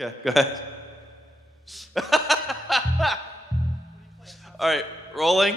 Okay, go ahead. All right, rolling.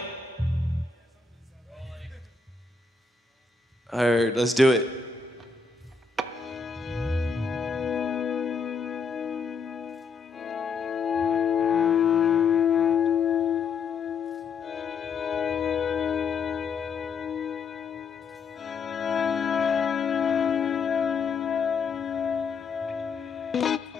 All right, let's do it.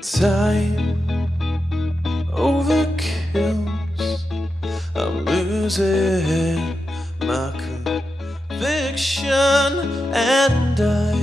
Time overkills. I'm losing my conviction, and I.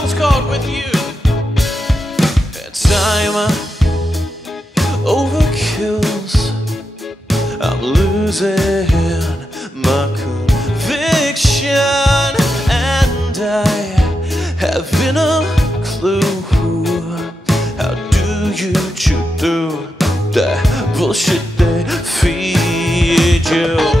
Jill.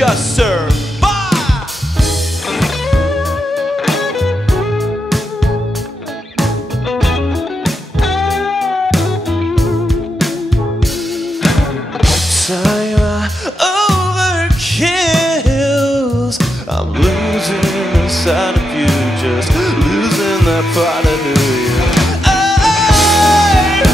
just serve.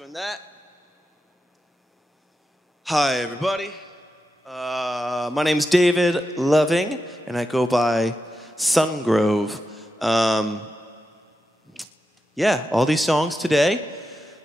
doing that. Hi, everybody. Uh, my name's David Loving, and I go by Sun Grove. Um, yeah, all these songs today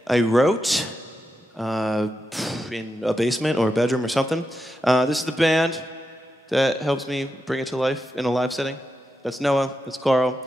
I wrote uh, in a basement or a bedroom or something. Uh, this is the band that helps me bring it to life in a live setting. That's Noah, that's Karl,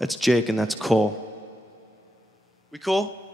that's Jake, and that's Cole. We cool?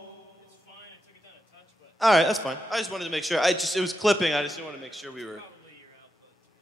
All right, that's fine. I just wanted to make sure. I just it was clipping. I just wanted to make sure we were.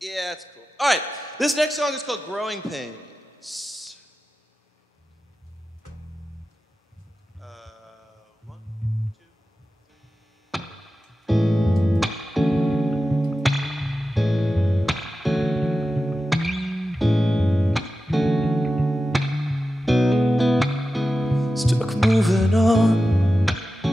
Yeah, that's cool. All right, this next song is called "Growing Pains."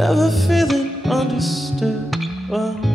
Never feeling understood. Well,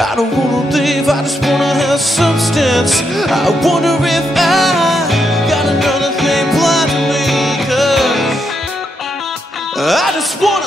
I don't wanna leave, I just wanna have substance. I wonder if I got another thing blinding me. Cause I just wanna.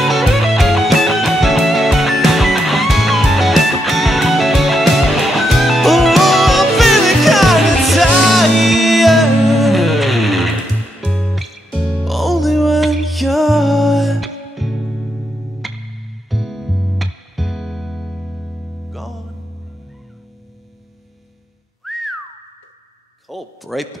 Brightbill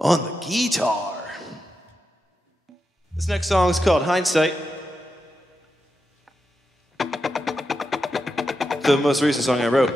on the, on the guitar. This next song is called Hindsight. The most recent song I wrote.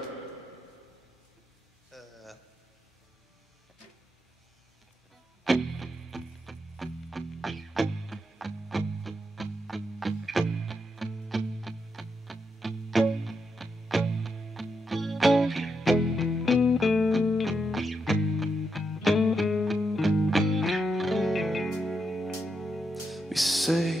Say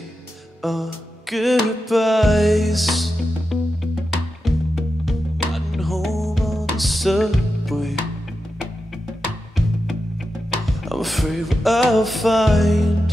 our goodbyes. Riding home on the subway. I'm afraid what I'll find.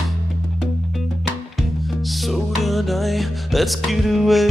So tonight, let's get away,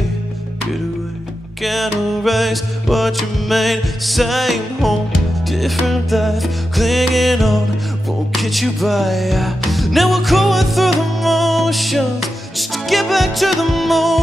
get away. Can't erase what you made. Same home, different life. Clinging on, won't get you by. Going through the motions just to get back to the moment.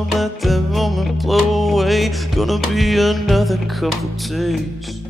Don't let that moment blow away. Gonna be another couple days.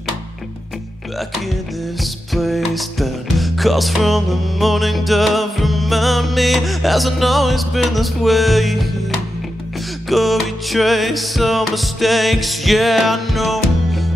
back in this place that calls from the morning dove. Remind me, hasn't always been this way. Go retrace all mistakes. Yeah, I know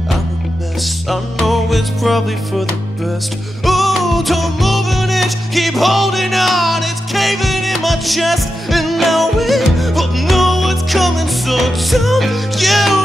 I'm a mess. I know it's probably for the best. Ooh, don't move an inch, keep holding on. It's caving in my chest, and now we both know coming. So don't you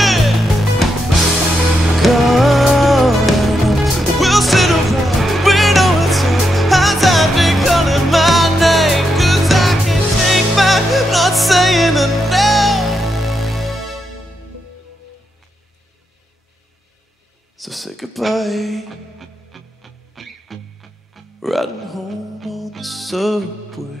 subway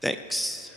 Thanks.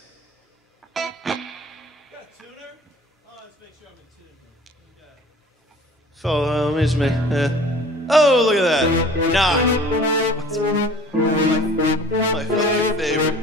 Follow is me. Uh, oh, look at that. Nine. What's my, my fucking favorite.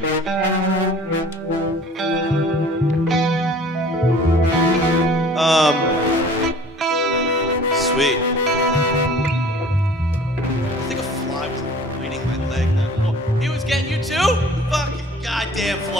Um.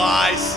Flies.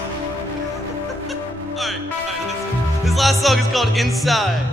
alright. This last song is called Inside.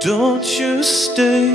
Don't you stay.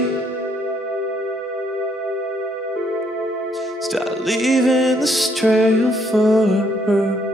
Start leaving this trail for her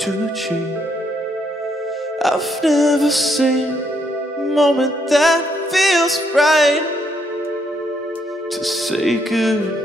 to change. I've never seen a moment that feels right to say goodbye.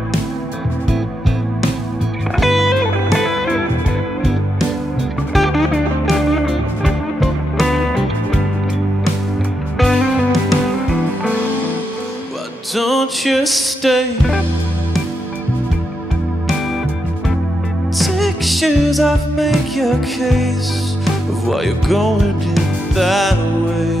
Your case of why you're going in that way.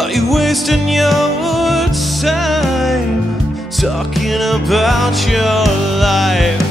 Are you wasting your time talking about your life?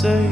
Say.